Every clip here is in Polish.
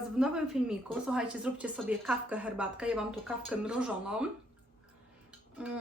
Was w nowym filmiku. Słuchajcie, zróbcie sobie kawkę, herbatkę. Ja mam tu kawkę mrożoną. Mm,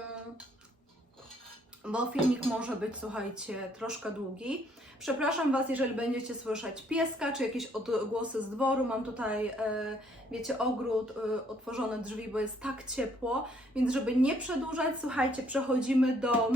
Bo filmik może być, słuchajcie, troszkę długi. Przepraszam Was, jeżeli będziecie słyszeć pieska, czy jakieś odgłosy z dworu. Mam tutaj, e, wiecie, ogród, e, otworzone drzwi, bo jest tak ciepło. Więc żeby nie przedłużać, słuchajcie, przechodzimy do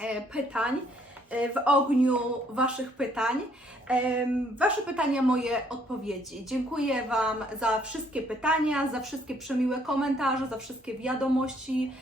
e, pytań w ogniu Waszych pytań. Wasze pytania, moje odpowiedzi. Dziękuję Wam za wszystkie pytania, za wszystkie przemiłe komentarze, za wszystkie wiadomości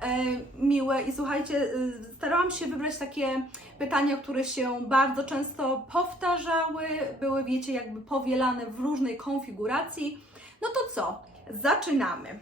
e, miłe. I słuchajcie, y, starałam się wybrać takie pytania, które się bardzo często powtarzały, były, wiecie, jakby powielane w różnej konfiguracji. No to co? Zaczynamy.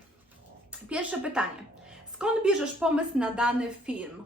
Pierwsze pytanie. Skąd bierzesz pomysł na dany film?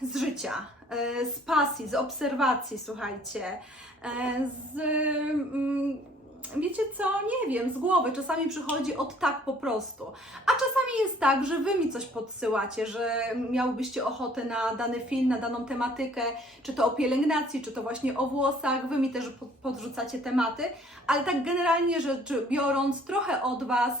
Z życia, e, z pasji, z obserwacji, słuchajcie, e, z. mm, Wiecie co, nie wiem, z głowy. Czasami przychodzi od tak po prostu. A czasami jest tak, że wy mi coś podsyłacie, że miałbyście ochotę na dany film, na daną tematykę, czy to o pielęgnacji, czy to właśnie o włosach. Wy mi też po- podrzucacie tematy, ale tak generalnie rzecz biorąc, trochę od was,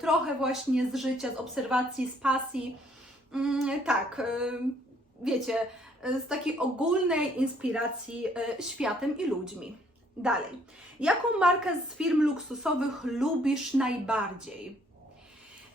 trochę właśnie z życia, z obserwacji, z pasji. Mm, tak, ym, wiecie, z takiej ogólnej inspiracji y, światem i ludźmi. Dalej. Jaką markę z firm luksusowych lubisz najbardziej?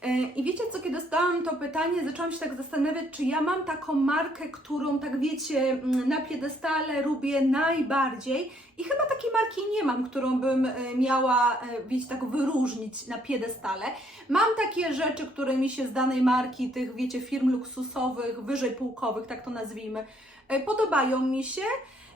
Y, I wiecie co, kiedy dostałam to pytanie, zaczęłam się tak zastanawiać, czy ja mam taką markę, którą tak wiecie, mm, na piedestale lubię najbardziej. I chyba takiej marki nie mam, którą bym y, miała, y, wiecie, tak wyróżnić na piedestale. Mam takie rzeczy, które mi się z danej marki, tych wiecie, firm luksusowych, wyżej półkowych, tak to nazwijmy, e, podobają mi się.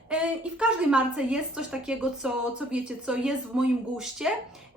E, I w każdej marce jest coś takiego, co, co wiecie, co jest w moim guście.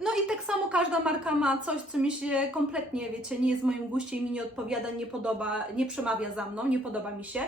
No i tak samo każda marka ma coś, co mi się kompletnie, wiecie, nie jest moim guście i mi nie odpowiada, nie podoba, nie przemawia za mną, nie podoba mi się.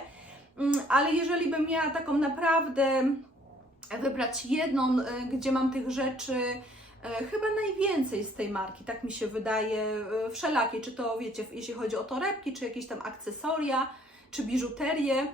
Mm, Ale jeżeli bym miała taką naprawdę wybrać jedną, e, gdzie mam tych rzeczy e, chyba najwięcej z tej marki, tak mi się wydaje, e, wszelakie, czy to wiecie, jeśli chodzi o torebki, czy jakieś tam akcesoria, czy biżuterię,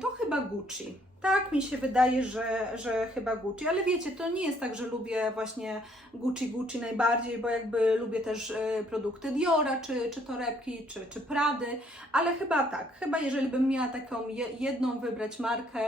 to chyba Gucci. Tak mi się wydaje, że, że chyba Gucci, ale wiecie, to nie jest tak, że lubię właśnie Gucci, Gucci najbardziej, bo jakby lubię też e, produkty Diora, czy, czy torebki, czy, czy Prady, ale chyba tak, chyba jeżeli bym miała taką je, jedną wybrać markę,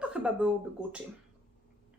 to chyba byłoby Gucci.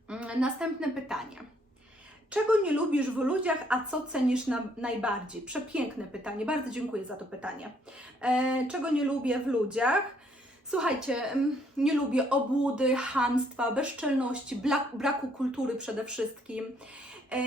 Mm, Następne pytanie. Czego nie lubisz w ludziach, a co cenisz na, najbardziej? Przepiękne pytanie, bardzo dziękuję za to pytanie. E, czego nie lubię w ludziach? Słuchajcie, nie lubię obłudy, chamstwa, bezczelności, brak, braku kultury przede wszystkim. E,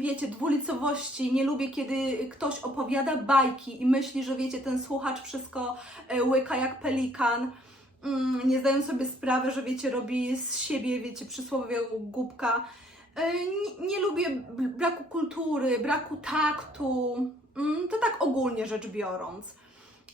wiecie, dwulicowości. Nie lubię, kiedy ktoś opowiada bajki i myśli, że wiecie, ten słuchacz wszystko e, łyka jak pelikan. Mm, nie zdają sobie sprawy, że wiecie, robi z siebie, wiecie, przysłowiowego głupka. E, Nie, nie lubię braku kultury, braku taktu. Mm, To tak ogólnie rzecz biorąc.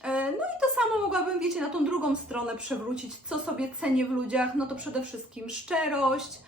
E, No i to samo mogłabym, wiecie, na tą drugą stronę przewrócić, co sobie cenię w ludziach, no to przede wszystkim szczerość,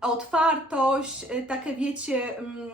otwartość, e, takie wiecie, mm,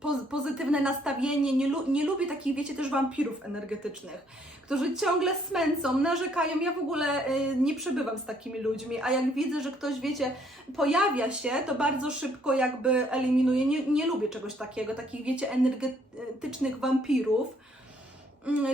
poz- pozytywne nastawienie. Nie, lu- nie lubię takich, wiecie, też wampirów energetycznych, którzy ciągle smęcą, narzekają. Ja w ogóle e, nie przebywam z takimi ludźmi, a jak widzę, że ktoś, wiecie, pojawia się, to bardzo szybko jakby eliminuję. Nie, nie lubię czegoś takiego, takich, wiecie, energetycznych wampirów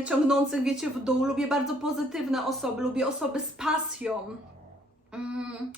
ciągnących, wiecie, w dół. Lubię bardzo pozytywne osoby, lubię osoby z pasją. Mm,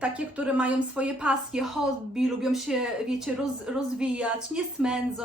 takie, które mają swoje pasje, hobby, lubią się, wiecie, roz, rozwijać, nie smędzą.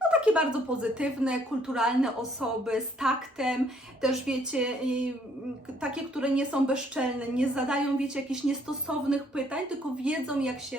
No takie bardzo pozytywne, kulturalne osoby z taktem, też wiecie, mm, takie, które nie są bezczelne, nie zadają, wiecie, jakichś niestosownych pytań, tylko wiedzą, jak się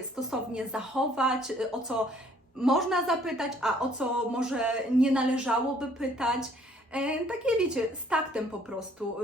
y, stosownie zachować, y, o co można zapytać, a o co może nie należałoby pytać. E, Takie wiecie, z taktem po prostu.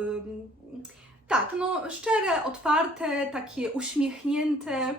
Tak, no szczere, otwarte, takie uśmiechnięte,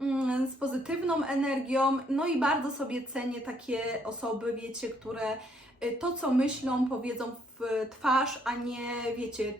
mm, z pozytywną energią. No i bardzo sobie cenię takie osoby, wiecie, które y, to, co myślą, powiedzą w twarz, a nie, wiecie,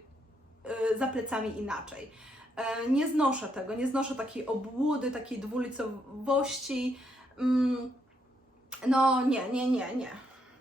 y, za plecami inaczej. E, Nie znoszę tego, nie znoszę takiej obłudy, takiej dwulicowości. Mm, No nie, nie, nie, nie.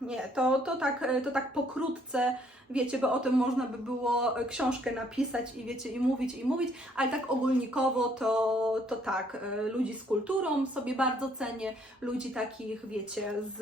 nie, to, to, tak, to tak pokrótce, wiecie, bo o tym można by było książkę napisać i wiecie, i mówić, i mówić, ale tak ogólnikowo to, to tak, e, ludzi z kulturą sobie bardzo cenię, ludzi takich, wiecie, z,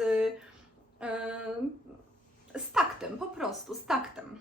e, z taktem, po prostu, z taktem.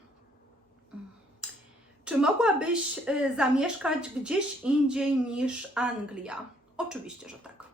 Czy mogłabyś e, zamieszkać gdzieś indziej niż Anglia? Oczywiście, że tak.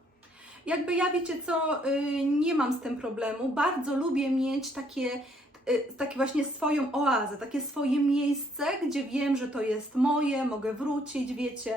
Jakby ja wiecie co, y, nie mam z tym problemu. Bardzo lubię mieć takie, y, takie właśnie swoją oazę, takie swoje miejsce, gdzie wiem, że to jest moje, mogę wrócić, wiecie,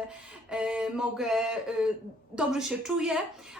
y, mogę, dobrze się czuję,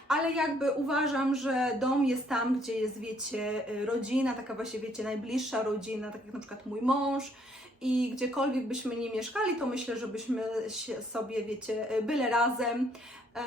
ale jakby uważam, że dom jest tam, gdzie jest, wiecie, rodzina, taka właśnie, wiecie, najbliższa rodzina, tak jak na przykład mój mąż, i gdziekolwiek byśmy nie mieszkali, to myślę, że byśmy się sobie, wiecie, byle razem. Em,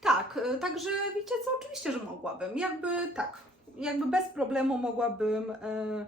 tak, y, także wiecie co, oczywiście, że mogłabym. Jakby tak, jakby bez problemu mogłabym y,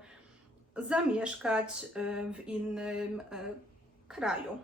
zamieszkać y, w innym kraju.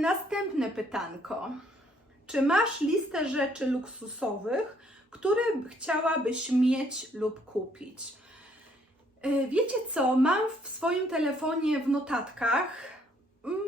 Następne pytanko. Czy masz listę rzeczy luksusowych, które chciałabyś mieć lub kupić? Y, Wiecie co, mam w swoim telefonie w notatkach, mm,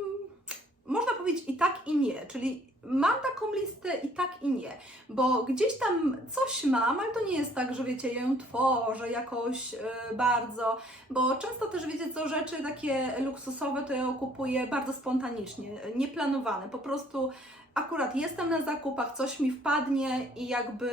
można powiedzieć i tak i nie, czyli mam taką listę i tak i nie, bo gdzieś tam coś mam, ale to nie jest tak, że wiecie, ją tworzę jakoś y, bardzo, bo często też wiecie co, rzeczy takie luksusowe to ja kupuję bardzo spontanicznie, nieplanowane, po prostu akurat jestem na zakupach, coś mi wpadnie i jakby,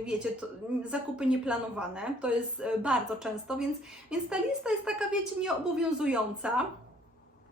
y, wiecie, to, zakupy nieplanowane, to jest y, bardzo często, więc, więc ta lista jest taka, wiecie, nieobowiązująca.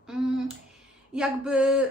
Mm, jakby,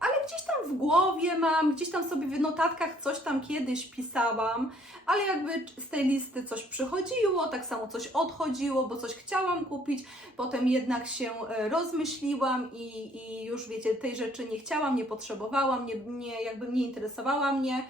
ale gdzieś tam w głowie mam, gdzieś tam sobie w notatkach coś tam kiedyś pisałam, ale jakby z tej listy coś przychodziło, tak samo coś odchodziło, bo coś chciałam kupić, potem jednak się e, rozmyśliłam i, i już wiecie, tej rzeczy nie chciałam, nie potrzebowałam, nie, nie, jakby nie interesowała mnie,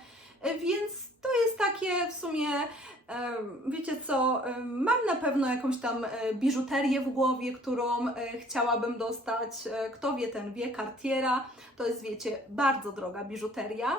więc to jest takie w sumie, e, wiecie co, e, mam na pewno jakąś tam e, biżuterię w głowie, którą e, chciałabym dostać, E, kto wie, ten wie, Cartiera, to jest, wiecie, bardzo droga biżuteria,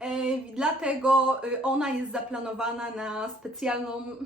E, dlatego e, ona jest zaplanowana na specjalną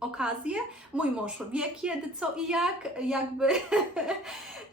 okazję. Mój mąż wie kiedy, co i jak, jakby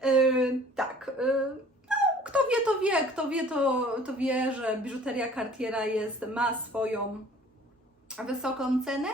e, tak. Wie, to wie, kto wie, to, to wie, że biżuteria Cartiera jest, ma swoją wysoką cenę.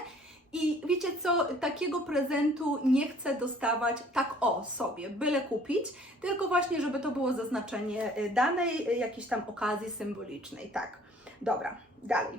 I wiecie co, takiego prezentu nie chcę dostawać tak o sobie, byle kupić, tylko właśnie, żeby to było zaznaczenie y, danej y, jakiejś tam okazji symbolicznej. Tak, dobra, dalej.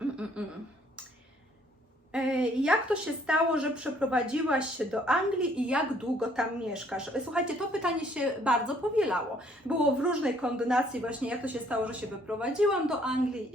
Mm, mm, mm. Jak to się stało, że przeprowadziłaś się do Anglii i jak długo tam mieszkasz? E, Słuchajcie, to pytanie się bardzo powielało. Było w różnej kondynacji właśnie, jak to się stało, że się wyprowadziłam do Anglii.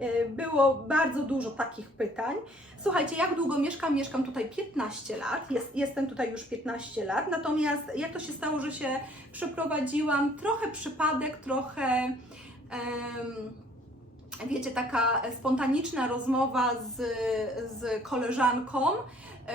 E, e, Było bardzo dużo takich pytań. Słuchajcie, jak długo mieszkam? Mieszkam tutaj 15 lat. Jest, jestem tutaj już 15 lat. Natomiast jak to się stało, że się przeprowadziłam? Trochę przypadek, trochę. em, wiecie, taka spontaniczna rozmowa z, z koleżanką,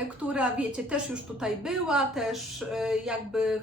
która, wiecie, też już tutaj była, też e, jakby e,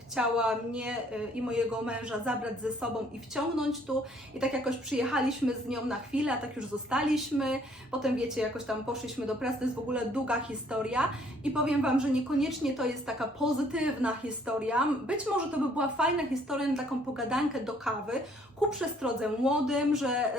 chciała mnie e, i mojego męża zabrać ze sobą i wciągnąć tu. I tak jakoś przyjechaliśmy z nią na chwilę, a tak już zostaliśmy. Potem, wiecie, jakoś tam poszliśmy do pracy. To jest w ogóle długa historia. I powiem Wam, że niekoniecznie to jest taka pozytywna historia. Być może to by była fajna historia na taką pogadankę do kawy ku przestrodze młodym, że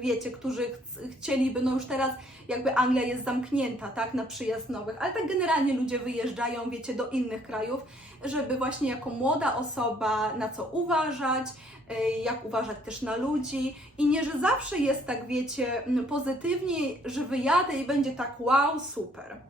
wiecie, którzy ch- chcieliby, no już teraz jakby Anglia jest zamknięta, tak, na przyjazd nowych, ale tak generalnie ludzie wyjeżdżają, wiecie, do innych krajów, żeby właśnie jako młoda osoba na co uważać, y, jak uważać też na ludzi i nie, że zawsze jest tak, wiecie, pozytywnie, że wyjadę i będzie tak wow, super.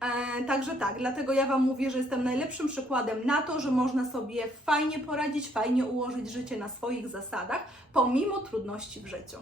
E, także tak, dlatego ja Wam mówię, że jestem najlepszym przykładem na to, że można sobie fajnie poradzić, fajnie ułożyć życie na swoich zasadach, pomimo trudności w życiu.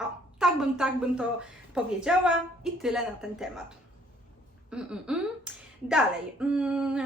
O, tak bym, tak bym to powiedziała i tyle na ten temat. Mm, mm. Dalej, mm,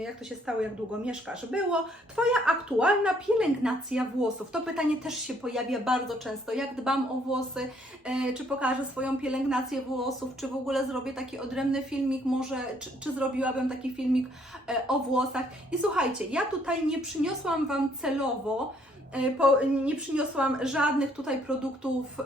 jak to się stało, jak długo mieszkasz? Było. Twoja aktualna pielęgnacja włosów. To pytanie też się pojawia bardzo często. Jak dbam o włosy? E, czy pokażę swoją pielęgnację włosów? Czy w ogóle zrobię taki odrębny filmik? Może, czy, czy zrobiłabym taki filmik e, o włosach? I słuchajcie, ja tutaj nie przyniosłam Wam celowo, e, po, nie przyniosłam żadnych tutaj produktów, e,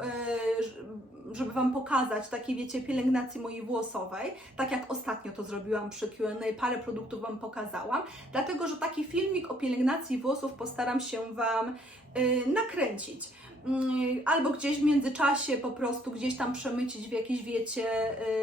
żeby Wam pokazać takiej, wiecie, pielęgnacji mojej włosowej, tak jak ostatnio to zrobiłam przy Q&A, parę produktów Wam pokazałam, dlatego, że taki filmik o pielęgnacji włosów postaram się Wam y, nakręcić. Mm, Albo gdzieś w międzyczasie po prostu gdzieś tam przemycić w jakichś, wiecie,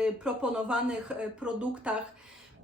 y, proponowanych y, produktach,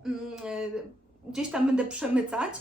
mm, y, gdzieś tam będę przemycać,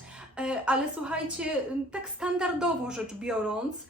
ale słuchajcie, tak standardowo rzecz biorąc,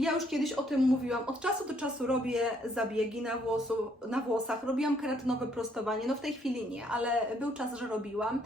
ja już kiedyś o tym mówiłam, od czasu do czasu robię zabiegi na, włosu, na włosach, robiłam keratynowe prostowanie, no w tej chwili nie, ale był czas, że robiłam.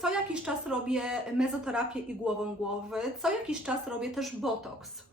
Co jakiś czas robię mezoterapię igłową głowy, co jakiś czas robię też botoks.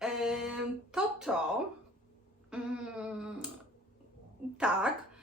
E, To to, mm, tak, E,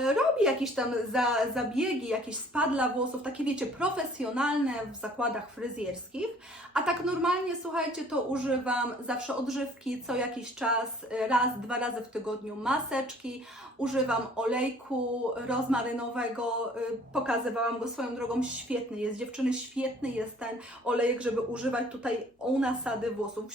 robi jakieś tam za, zabiegi, jakieś spa dla włosów, takie wiecie, profesjonalne w zakładach fryzjerskich, a tak normalnie, słuchajcie, to używam zawsze odżywki, co jakiś czas, e, raz, dwa razy w tygodniu maseczki, używam olejku rozmarynowego, e, pokazywałam go swoją drogą, świetny jest, dziewczyny, świetny jest ten olejek, żeby używać tutaj u nasady włosów,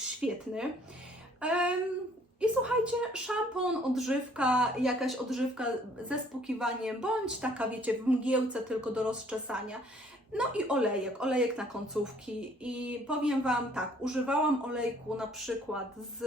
świetny. Em, i słuchajcie, szampon, odżywka, jakaś odżywka ze spłukiwaniem, bądź taka, wiecie, w mgiełce tylko do rozczesania. No i olejek, olejek na końcówki. I powiem Wam tak, używałam olejku na przykład z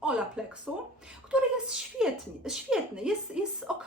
Olaplexu, który jest świetny, świetny jest, jest ok,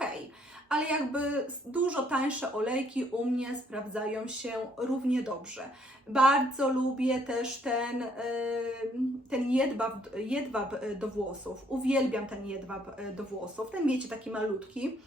ale jakby dużo tańsze olejki u mnie sprawdzają się równie dobrze. Bardzo lubię też ten, em, ten jedwab, jedwab e, do włosów. Uwielbiam ten jedwab e, do włosów. Ten wiecie, taki malutki.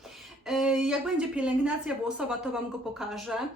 Jak będzie pielęgnacja włosowa, to Wam go pokażę.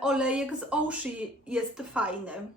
Olejek z Oshi jest fajny.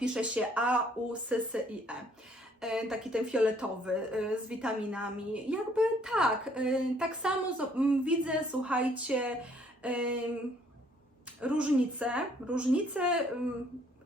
Pisze się A, U, S, S, I, E. E, Taki ten fioletowy e, z witaminami. Jakby tak, e, tak samo widzę, słuchajcie, różnice, różnice,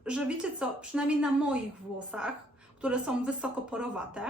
że wiecie co, przynajmniej na moich włosach, które są wysoko porowate,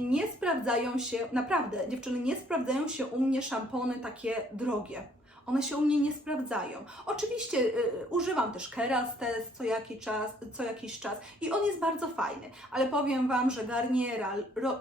nie sprawdzają się, naprawdę, dziewczyny, nie sprawdzają się u mnie szampony takie drogie. One się u mnie nie sprawdzają. Oczywiście y, używam też Kerastase co jakiś czas, co jakiś czas i on jest bardzo fajny, ale powiem Wam, że Garniera,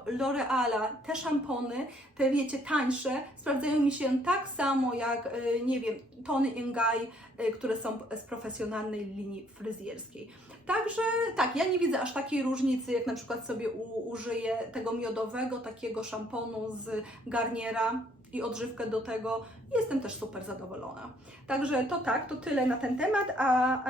L'Oreala, te szampony, te wiecie, tańsze, sprawdzają mi się tak samo jak, y, nie wiem, Tony Guy, y, które są z profesjonalnej linii fryzjerskiej. Także tak, ja nie widzę aż takiej różnicy, jak na przykład sobie u, użyję tego miodowego takiego szamponu z Garniera i odżywkę do tego. Jestem też super zadowolona. Także to tak, to tyle na ten temat, a,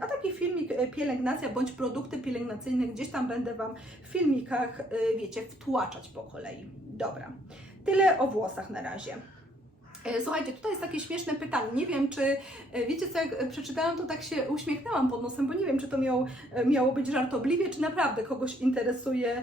a taki filmik e, pielęgnacja bądź produkty pielęgnacyjne gdzieś tam będę Wam w filmikach, e, wiecie, wtłaczać po kolei. Dobra, tyle o włosach na razie. E, Słuchajcie, tutaj jest takie śmieszne pytanie. Nie wiem, czy wiecie co, jak przeczytałam, to tak się uśmiechnęłam pod nosem, bo nie wiem, czy to miało, e, miało być żartobliwie, czy naprawdę kogoś interesuje,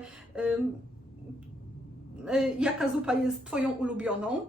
jaka zupa jest Twoją ulubioną.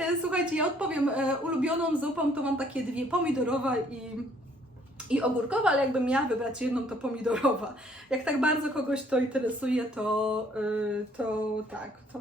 E, Słuchajcie, ja odpowiem, e, ulubioną zupą to mam takie dwie, pomidorowa i, i ogórkowa, ale jakbym miała wybrać jedną, to pomidorowa. Jak tak bardzo kogoś to interesuje, to, to tak, to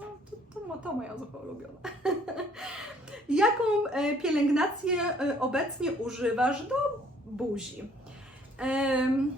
no, to, to, to moja zupa ulubiona. Jaką e, pielęgnację e, obecnie używasz do buzi? Em,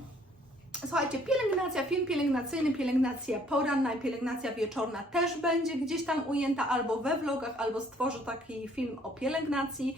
Słuchajcie, pielęgnacja, film pielęgnacyjny, pielęgnacja poranna i pielęgnacja wieczorna też będzie gdzieś tam ujęta albo we vlogach, albo stworzę taki film o pielęgnacji.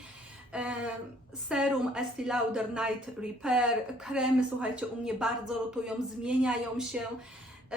Serum Estee Lauder Night Repair, kremy, słuchajcie, u mnie bardzo rotują, zmieniają się. E,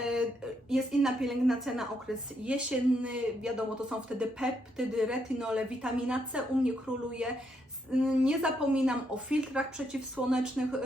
Jest inna pielęgnacja na okres jesienny, wiadomo, to są wtedy peptydy, retinole, witamina C u mnie króluje. Nie zapominam o filtrach przeciwsłonecznych, e,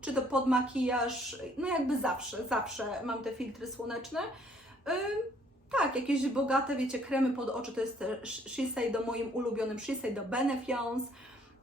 czy to pod makijaż, no jakby zawsze, zawsze mam te filtry słoneczne. E, Tak, jakieś bogate, wiecie, kremy pod oczy, to jest te Shiseido, moim ulubionym Shiseido Benefiance.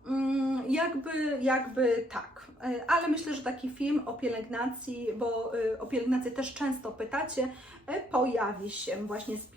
Mm, Jakby, jakby tak, E, ale myślę, że taki film o pielęgnacji, bo y, o pielęgnację też często pytacie, e, pojawi się właśnie z,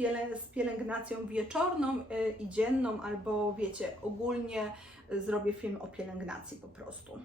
z pielęgnacją wieczorną y, i dzienną, albo wiecie, ogólnie zrobię film o pielęgnacji po prostu.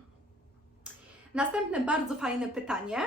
Następne bardzo fajne pytanie.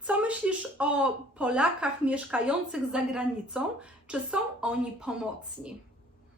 Co myślisz o Polakach mieszkających za granicą? Czy są oni pomocni?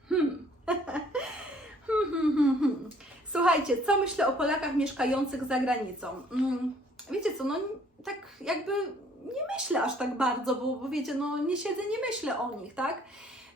Hmm. Hmm, hmm, hmm. Słuchajcie, co myślę o Polakach mieszkających za granicą? Wiecie co, no tak jakby nie myślę aż tak bardzo, bo, bo wiecie, no nie siedzę, nie myślę o nich, tak?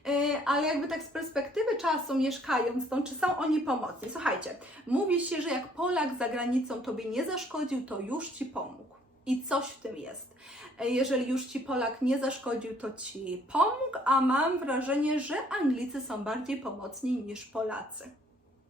Yy, ale jakby tak z perspektywy czasu mieszkając tą, czy są oni pomocni? Słuchajcie, mówi się, że jak Polak za granicą Tobie nie zaszkodził, to już Ci pomógł. I coś w tym jest. Yy, Jeżeli już Ci Polak nie zaszkodził, to Ci pomógł, a mam wrażenie, że Anglicy są bardziej pomocni niż Polacy.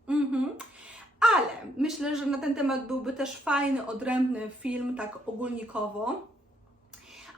Mhm. Ale myślę, że na ten temat byłby też fajny, odrębny film, tak ogólnikowo.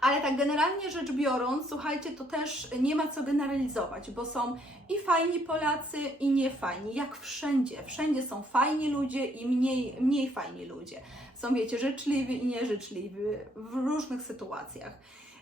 Ale tak generalnie rzecz biorąc, słuchajcie, to też nie ma co generalizować, bo są i fajni Polacy, i niefajni, jak wszędzie. Wszędzie są fajni ludzie i mniej, mniej fajni ludzie. Są, wiecie, życzliwi i nieżyczliwi w różnych sytuacjach.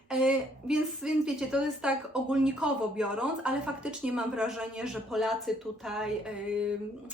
E, Więc, więc wiecie, to jest tak ogólnikowo biorąc, ale faktycznie mam wrażenie, że Polacy tutaj ym,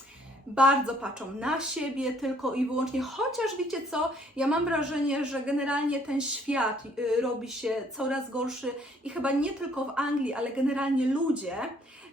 bardzo patrzą na siebie tylko i wyłącznie, chociaż wiecie co, ja mam wrażenie, że generalnie ten świat y, robi się coraz gorszy i chyba nie tylko w Anglii, ale generalnie ludzie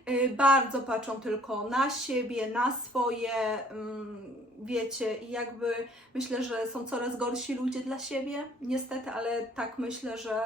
y, bardzo patrzą tylko na siebie, na swoje, ym, wiecie, i jakby myślę, że są coraz gorsi ludzie dla siebie, niestety, ale tak myślę, że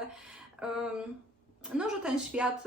ym, no, że ten świat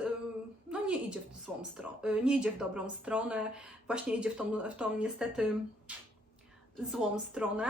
no, nie idzie w złą stronę, nie idzie w dobrą stronę, właśnie idzie w tą, w tą niestety złą stronę.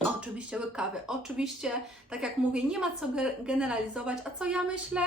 Oczywiście łyk kawy. Oczywiście, tak jak mówię, nie ma co ge- generalizować. A co ja myślę?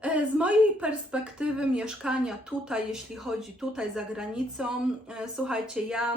E, Z mojej perspektywy mieszkania tutaj, jeśli chodzi tutaj za granicą, e, słuchajcie, ja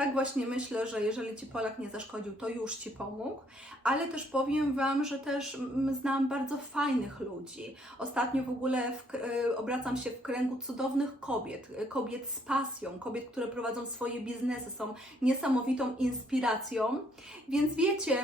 tak właśnie myślę, że jeżeli Ci Polak nie zaszkodził, to już Ci pomógł, ale też powiem Wam, że też mm, znam bardzo fajnych ludzi. Ostatnio w ogóle w, e, obracam się w kręgu cudownych kobiet, e, kobiet z pasją, kobiet, które prowadzą swoje biznesy, są niesamowitą inspiracją, więc wiecie,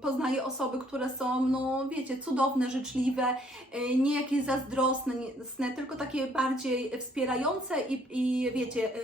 poznaję osoby, które są, no wiecie, cudowne, życzliwe, e, nie jakieś zazdrosne, tylko takie bardziej wspierające i, i wiecie, e,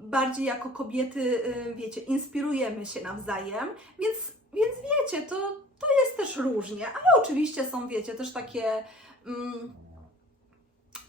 bardziej jako kobiety, e, wiecie, inspirujemy się nawzajem, więc, więc wiecie, to, to jest też różnie, ale oczywiście są, wiecie, też takie, mm,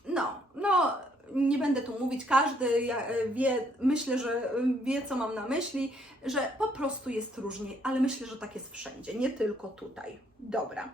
no, no, nie będę tu mówić, każdy e, wie, myślę, że e, wie, co mam na myśli, że po prostu jest różnie, ale myślę, że tak jest wszędzie, nie tylko tutaj. Dobra.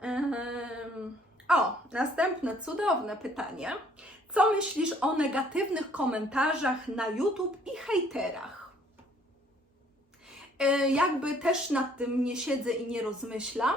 Em, O, następne cudowne pytanie. Co myślisz o negatywnych komentarzach na YouTube i hejterach? E, Jakby też nad tym nie siedzę i nie rozmyślam,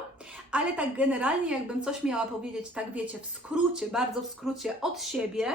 ale tak generalnie, jakbym coś miała powiedzieć, tak wiecie, w skrócie, bardzo w skrócie od siebie,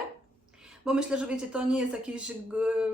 bo myślę, że wiecie, to nie jest jakieś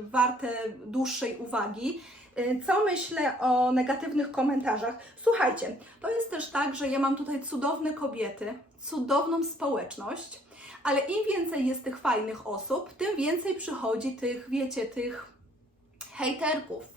warte dłuższej uwagi. Y, Co myślę o negatywnych komentarzach? Słuchajcie, to jest też tak, że ja mam tutaj cudowne kobiety, cudowną społeczność, ale im więcej jest tych fajnych osób, tym więcej przychodzi tych, wiecie, tych hejterków.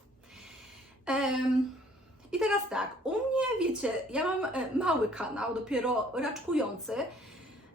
I teraz tak, u mnie, wiecie, ja mam e, mały kanał, dopiero raczkujący, e,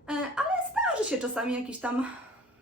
ale zdarzy się czasami jakiś tam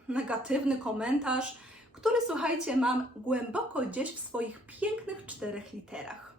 negatywny komentarz, który słuchajcie, mam głęboko gdzieś w swoich pięknych czterech literach.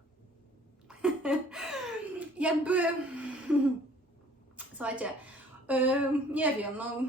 Jakby, słuchajcie, nie wiem, no,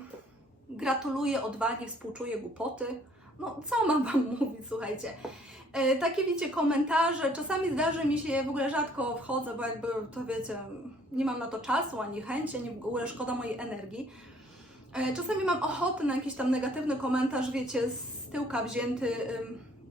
gratuluję odwagi, współczuję głupoty. No, co mam Wam mówić, słuchajcie. E, Takie wiecie, komentarze, czasami zdarzy mi się, w ogóle rzadko wchodzę, bo jakby to wiecie, nie mam na to czasu ani chęci, ani w ogóle szkoda mojej energii. E, Czasami mam ochotę na jakiś tam negatywny komentarz, wiecie, z tyłka wzięty,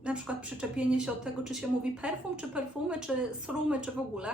na przykład przyczepienie się od tego, czy się mówi perfum, czy perfumy, czy srumy, czy w ogóle.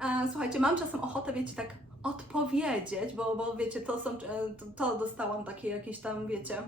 E, Słuchajcie, mam czasem ochotę, wiecie, tak odpowiedzieć, bo, bo wiecie, to są, e, to, to dostałam takie jakieś tam, wiecie.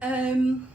Em,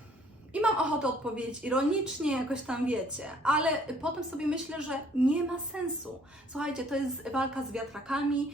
I mam ochotę odpowiedzieć ironicznie, jakoś tam wiecie, ale potem sobie myślę, że nie ma sensu. Słuchajcie, to jest walka z wiatrakami.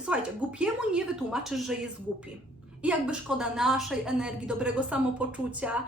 Słuchajcie, głupiemu nie wytłumaczysz, że jest głupi. I jakby szkoda naszej energii, dobrego samopoczucia.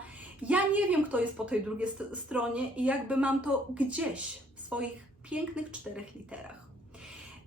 Ja nie wiem, kto jest po tej drugiej st- stronie i jakby mam to gdzieś w swoich pięknych czterech literach.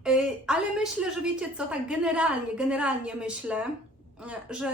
Yy, ale myślę, że wiecie co, tak generalnie, generalnie myślę, yy, że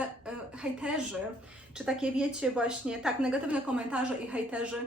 yy, hejterzy, czy takie wiecie właśnie, tak, negatywne komentarze i hejterzy,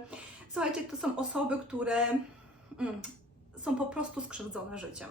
słuchajcie, to są osoby, które mm, są po prostu skrzywdzone życiem.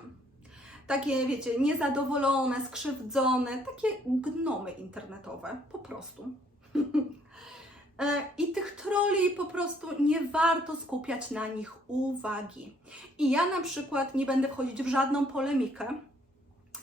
Takie, wiecie, niezadowolone, skrzywdzone, takie gnomy internetowe, po prostu. E, I tych troli po prostu nie warto skupiać na nich uwagi. I ja na przykład nie będę wchodzić w żadną polemikę,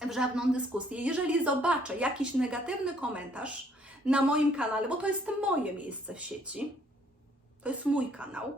w żadną dyskusję. Jeżeli zobaczę jakiś negatywny komentarz na moim kanale, bo to jest moje miejsce w sieci, to jest mój kanał.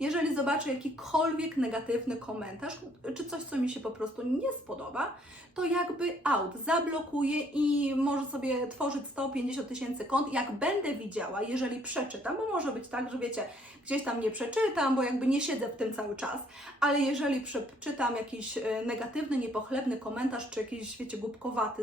Jeżeli zobaczę jakikolwiek negatywny komentarz, czy coś, co mi się po prostu nie spodoba, to jakby out, zablokuję i może sobie tworzyć 150 tysięcy kont. Jak będę widziała, jeżeli przeczytam, bo może być tak, że wiecie, gdzieś tam nie przeczytam, bo jakby nie siedzę w tym cały czas, ale jeżeli przeczytam jakiś e, negatywny, niepochlebny komentarz, czy jakiś, wiecie, głupkowaty,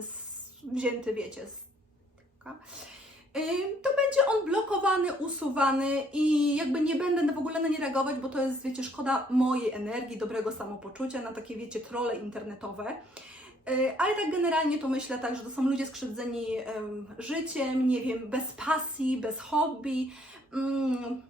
wzięty, wiecie, z to będzie on blokowany, usuwany i jakby nie będę w ogóle na nie reagować, bo to jest, wiecie, szkoda mojej energii, dobrego samopoczucia na takie, wiecie, trolle internetowe. Yy, Ale tak generalnie to myślę tak, że to są ludzie skrzywdzeni życiem, nie wiem, bez pasji, bez hobby. Ym,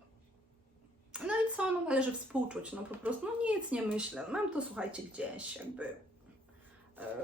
No i co, no należy współczuć, no po prostu, no nic nie myślę. Mam to, słuchajcie, gdzieś jakby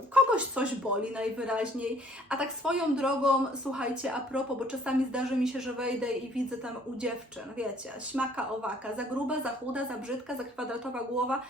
kogoś coś boli najwyraźniej. A tak swoją drogą, słuchajcie, a propos, bo czasami zdarzy mi się, że wejdę i widzę tam u dziewczyn, wiecie, śmaka owaka, za gruba, za chuda, za brzydka, za kwadratowa głowa.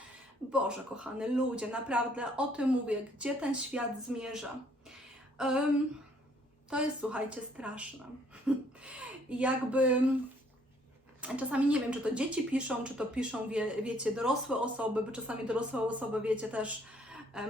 Boże, kochany ludzie, naprawdę o tym mówię, gdzie ten świat zmierza. Em, to jest, słuchajcie, straszne. Jakby czasami nie wiem, czy to dzieci piszą, czy to piszą, wie, wiecie, dorosłe osoby, bo czasami dorosłe osoby, wiecie, też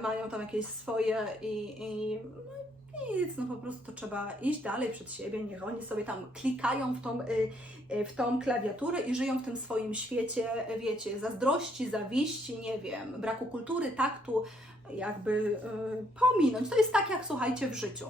mają tam jakieś swoje i, i no nic, no po prostu to trzeba iść dalej przed siebie, niech oni sobie tam klikają w tą, y, y, w tą klawiaturę i żyją w tym swoim świecie, wiecie, zazdrości, zawiści, nie wiem, braku kultury, taktu, jakby y, pominąć. To jest tak jak, słuchajcie, w życiu.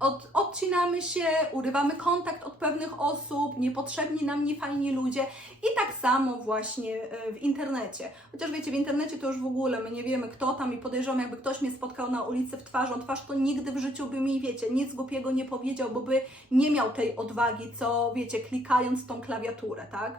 Od, odcinamy się, urywamy kontakt od pewnych osób, niepotrzebni nam niefajni ludzie i tak samo właśnie e, w internecie. Chociaż wiecie, w internecie to już w ogóle my nie wiemy kto tam i podejrzewam, jakby ktoś mnie spotkał na ulicy w twarzą twarz, to nigdy w życiu by mi, wiecie, nic głupiego nie powiedział, bo by nie miał tej odwagi, co, wiecie, klikając tą klawiaturę, tak?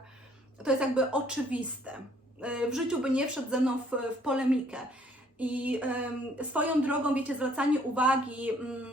To jest jakby oczywiste. E, W życiu by nie wszedł ze mną w, w polemikę. I em, swoją drogą, wiecie, zwracanie uwagi... Mm,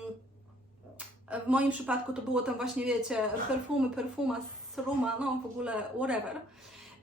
w moim przypadku to było tam właśnie, wiecie, perfumy, perfuma, sruma, no w ogóle whatever.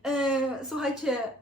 E, słuchajcie,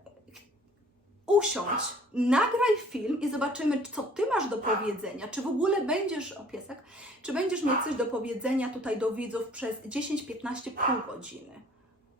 usiądź, nagraj film i zobaczymy, co ty masz do powiedzenia. Czy w ogóle będziesz, o piesek, czy będziesz mieć coś do powiedzenia tutaj do widzów przez 10-15 pół godziny?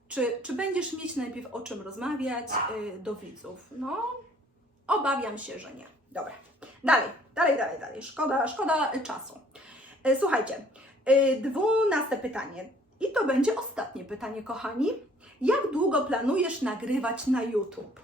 Czy, czy będziesz mieć najpierw o czym rozmawiać y, do widzów? No, obawiam się, że nie. Dobra, dalej, dalej, dalej, dalej. Szkoda, szkoda czasu. E, Słuchajcie, e, dwunaste pytanie. I to będzie ostatnie pytanie, kochani. Jak długo planujesz nagrywać na YouTube?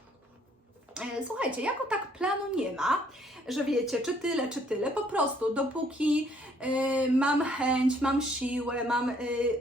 E, Słuchajcie, jako tak planu nie ma, że wiecie, czy tyle, czy tyle. Po prostu, dopóki e, mam chęć, mam siłę, mam, e,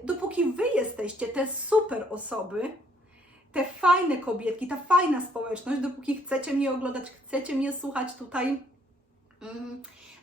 dopóki wy jesteście te super osoby, te fajne kobietki, ta fajna społeczność, dopóki chcecie mnie oglądać, chcecie mnie słuchać tutaj, mm,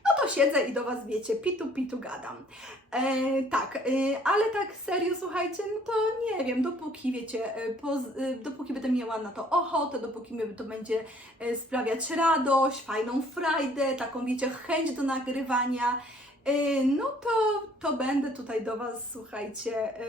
no to siedzę i do Was, wiecie, pitu pitu gadam. E, tak, e, ale tak serio, słuchajcie, no to nie wiem, dopóki, wiecie, e, poz, e, dopóki będę miała na to ochotę, dopóki mi to będzie e, sprawiać radość, fajną frajdę, taką, wiecie, chęć do nagrywania, e, no to, to będę tutaj do Was, słuchajcie, e,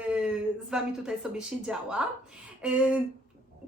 z Wami tutaj sobie siedziała.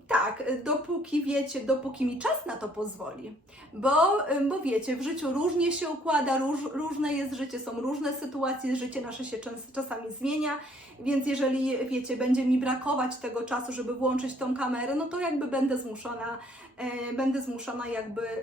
Tak, dopóki wiecie, dopóki mi czas na to pozwoli. Bo, bo wiecie, w życiu różnie się układa, róż, różne jest życie, są różne sytuacje, życie nasze się czas, czasami zmienia, więc jeżeli, wiecie, będzie mi brakować tego czasu, żeby włączyć tą kamerę, no to jakby będę zmuszona, e, będę zmuszona jakby e,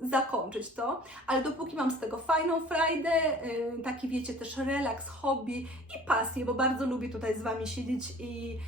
zakończyć to, ale dopóki mam z tego fajną frajdę, e, taki wiecie, też relaks, hobby i pasję, bo bardzo lubię tutaj z Wami siedzieć i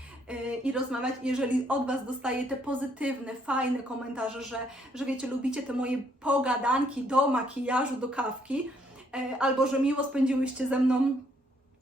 i rozmawiać. Jeżeli od Was dostaję te pozytywne, fajne komentarze, że, że wiecie, lubicie te moje pogadanki do makijażu, do kawki, e, albo że miło spędziłyście ze mną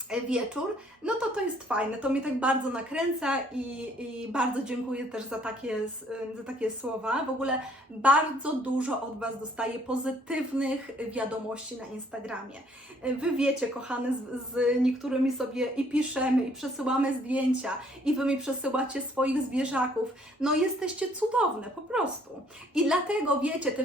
e, wieczór, no to to jest fajne, to mnie tak bardzo nakręca i, i bardzo dziękuję też za takie, za takie słowa. W ogóle bardzo dużo od Was dostaję pozytywnych wiadomości na Instagramie. Wy wiecie, kochane, z, z niektórymi sobie i piszemy, i przesyłamy zdjęcia, i Wy mi przesyłacie swoich zwierzaków. No jesteście cudowne, po prostu. I dlatego, wiecie, te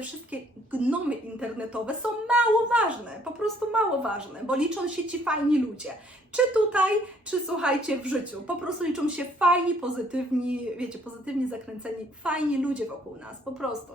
wszystkie gnomy internetowe są mało ważne, po prostu mało ważne, bo liczą się ci fajni ludzie. Czy tutaj, czy słuchajcie w życiu. Po prostu liczą się fajni, pozytywni, wiecie, pozytywnie zakręceni, fajni ludzie wokół nas, po prostu.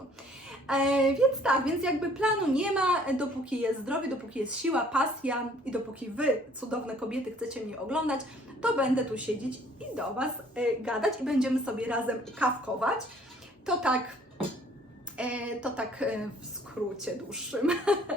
E, więc tak, więc jakby planu nie ma, dopóki jest zdrowie, dopóki jest siła, pasja i dopóki Wy, cudowne kobiety, chcecie mnie oglądać, to będę tu siedzieć i do Was e, gadać i będziemy sobie razem kawkować. To tak, e, to tak e, w skrócie dłuższym.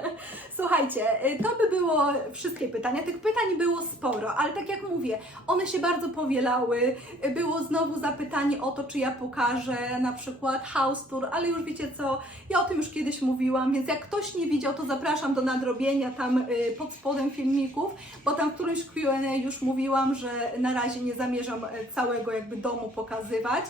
Słuchajcie, e, to by było wszystkie pytania. Tych pytań było sporo, ale tak jak mówię, one się bardzo powielały. E, Było znowu zapytanie o to, czy ja pokażę na przykład house tour, ale już wiecie co, ja o tym już kiedyś mówiłam, więc jak ktoś nie widział, to zapraszam do nadrobienia tam e, pod spodem filmików, bo tam w którymś Q&A już mówiłam, że na razie nie zamierzam całego jakby domu pokazywać,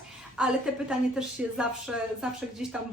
ale te pytanie też się zawsze, zawsze gdzieś tam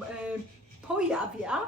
pojawia.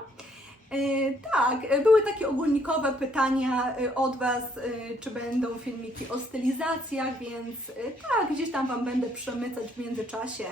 E, Tak, e, były takie ogólnikowe pytania e, od Was, czy będą filmiki o stylizacjach, więc tak, gdzieś tam Wam będę przemycać w międzyczasie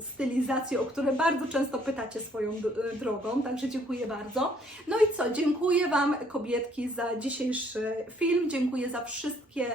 stylizacje, o które bardzo często pytacie swoją drogą, także dziękuję bardzo. No i co, dziękuję Wam kobietki za dzisiejszy film, dziękuję za wszystkie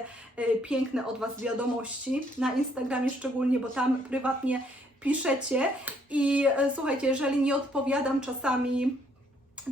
piękne od Was wiadomości na Instagramie szczególnie, bo tam prywatnie piszecie i e, słuchajcie, jeżeli nie odpowiadam czasami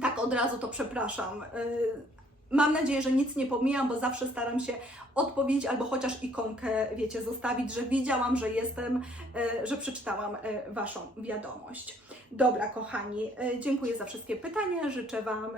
tak od razu, to przepraszam. Mam nadzieję, że nic nie pomijam, bo zawsze staram się odpowiedzieć albo chociaż ikonkę, wiecie, zostawić, że widziałam, że jestem, e, że przeczytałam e, Waszą wiadomość. Dobra, kochani, e, dziękuję za wszystkie pytania. Życzę Wam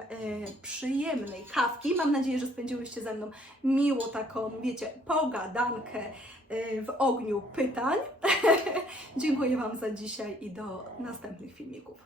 przyjemnej kawki. Mam nadzieję, że spędziłyście ze mną miło taką, wiecie, pogadankę w ogniu pytań. Dziękuję Wam za dzisiaj i do następnych filmików.